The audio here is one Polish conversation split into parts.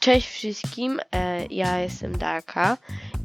Cześć wszystkim, e, ja jestem Darka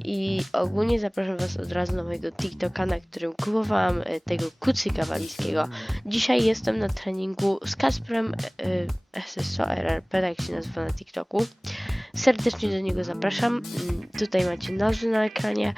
i ogólnie zapraszam Was od razu na mojego TikToka, na którym kupowałam e, tego kucyka walijskiego. Dzisiaj jestem na treningu z Kasprem e, SSO RRP, tak się nazywa na TikToku. Serdecznie do niego zapraszam. Mm, Tutaj macie nazwę na ekranie.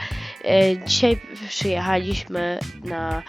E, Dzisiaj przyjechaliśmy na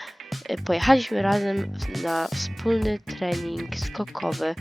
e, pojechaliśmy razem na wspólny trening skokowy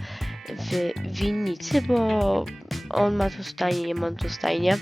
w winnicy, bo on ma tu stajnię, mam tu stajnię.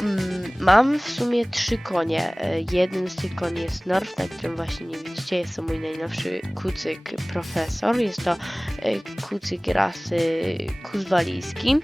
Mm, Mam w sumie trzy konie. E, Jeden z tych koni jest Norf, na którym właśnie nie widzicie. Jest to mój najnowszy kucyk profesor. Jest to e, kucyk rasy kuzwalijski.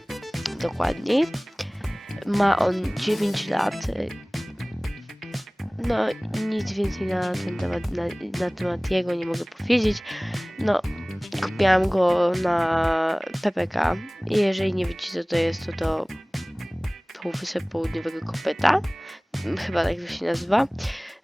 Dokładniej. Ma on 9 lat. E, No, nic więcej na ten temat, na, na temat jego nie mogę powiedzieć. No, kupiłam go na PPK. Jeżeli nie wiecie co to jest, to to półwysep południowego kopyta. Chyba tak to się nazywa.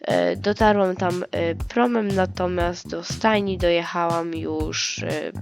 E, Dotarłam tam e, promem, natomiast do stajni dojechałam już e,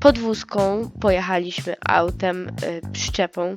podwózką. Pojechaliśmy autem, przyczepą.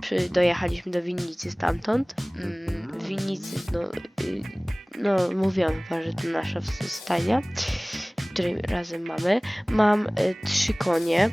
Przy, dojechaliśmy do winnicy stamtąd. Mm, winnicy, no, y, no mówiłam chyba, że to nasza stajnia, której razem mamy. Mam e, trzy konie.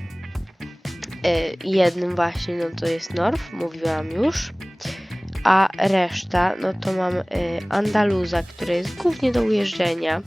E, jednym właśnie, no to jest Norf, mówiłam już. A reszta, no to mam e, Andaluza, który jest głównie do ujeżdżenia.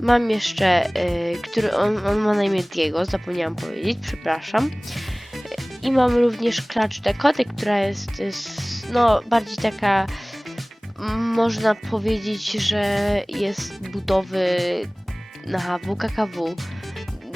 Mam jeszcze, który on, on ma na imię Diego, zapomniałam powiedzieć, przepraszam. I mam również Klacz Dekoty, która jest, jest no bardziej taka, można powiedzieć, że jest budowy na WKKW,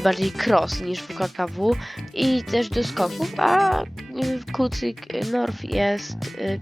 bardziej cross niż WKKW i też do skoków, a y, kucyk y, Norf jest y,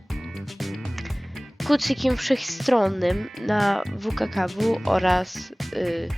kucykiem wszechstronnym na WKKW oraz y,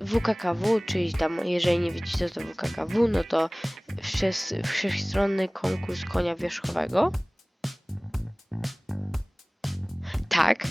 WKKW, czyli tam, jeżeli nie wiecie co to WKKW, no to wszechstronny konkurs konia wierzchowego. Tak.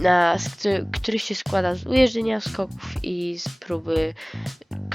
Na, który, który się składa z ujeżdżenia skoków i z próby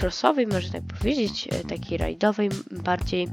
crossowej, można tak powiedzieć, e, takiej rajdowej bardziej.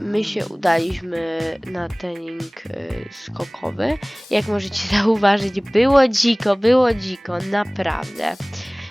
My się udaliśmy na trening e, skokowy. Jak możecie zauważyć, było dziko, było dziko, naprawdę.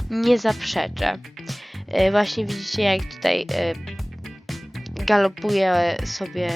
Nie zaprzeczę. E, Właśnie widzicie, jak tutaj galopuje sobie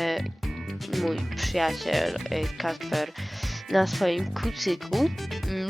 mój przyjaciel Kasper na swoim kucyku.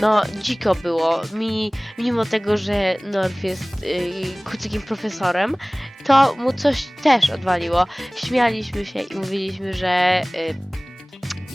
No, dziko było. Mi, mimo tego, że Norf jest y, kucykiem profesorem, to mu coś też odwaliło. Śmialiśmy się i mówiliśmy, że y,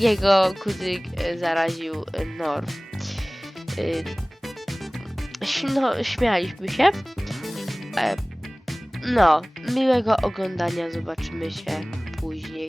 jego kucyk y, zaraził Norf. Y, ś- no, śmialiśmy się. E, no, miłego oglądania. Zobaczymy się później.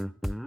Mm-hmm.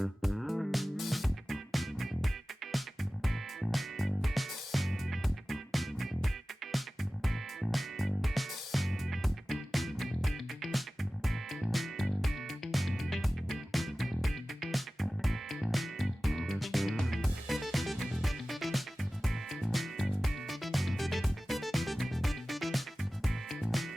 Mm-hmm.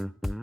Mm-hmm.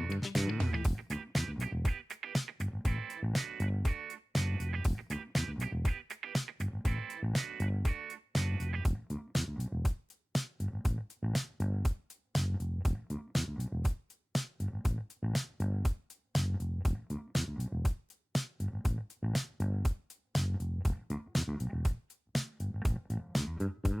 Mm-hmm.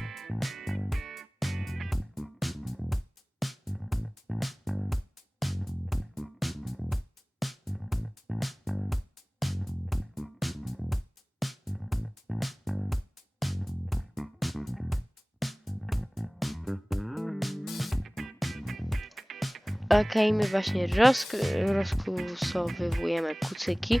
Okej, my właśnie rozk rozkusowywujemy kucyki.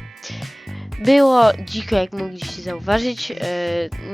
Było dziko, jak mogliście zauważyć. E,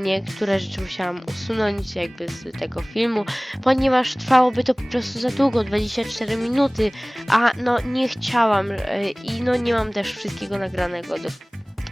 niektóre rzeczy musiałam usunąć jakby z tego filmu, ponieważ trwałoby to po prostu za długo, 24 minuty, a no nie chciałam e, i no nie mam też wszystkiego nagranego do,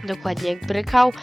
dokładnie jak brykał.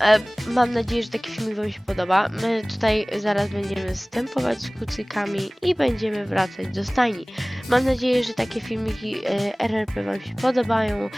E, mam nadzieję, że taki film Wam się podoba. My tutaj zaraz będziemy stępować z kucykami i będziemy wracać do stajni. Mam nadzieję, że takie filmiki e, RRP Wam się podobają. E,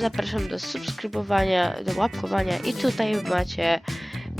Zapraszam do subskrybowania, do łapkowania i tutaj macie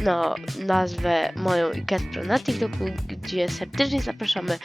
no, nazwę moją i Kacpro na TikToku, gdzie serdecznie zapraszamy,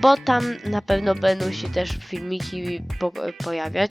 bo tam na pewno będą się też filmiki po, pojawiać.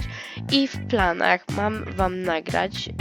I w planach mam wam nagrać, yy,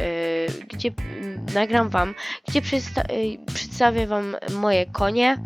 gdzie mm, nagram wam, gdzie przedsta- yy, przedstawię wam moje konie,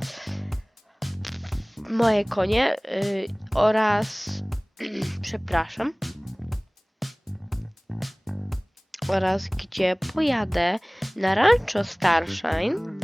moje konie yy, oraz przepraszam oraz gdzie pojadę na Rancho Starshine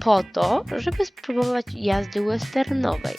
po to, żeby spróbować jazdy westernowej.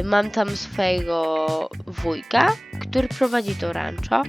Y, Mam tam swojego wujka, który prowadzi to rancho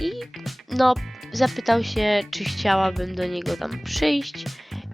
i no zapytał się, czy chciałabym do niego tam przyjść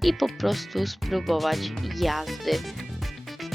i po prostu spróbować jazdy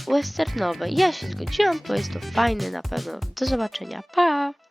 westernowej. Ja się zgodziłam, bo jest to fajne na pewno. Do zobaczenia. Pa!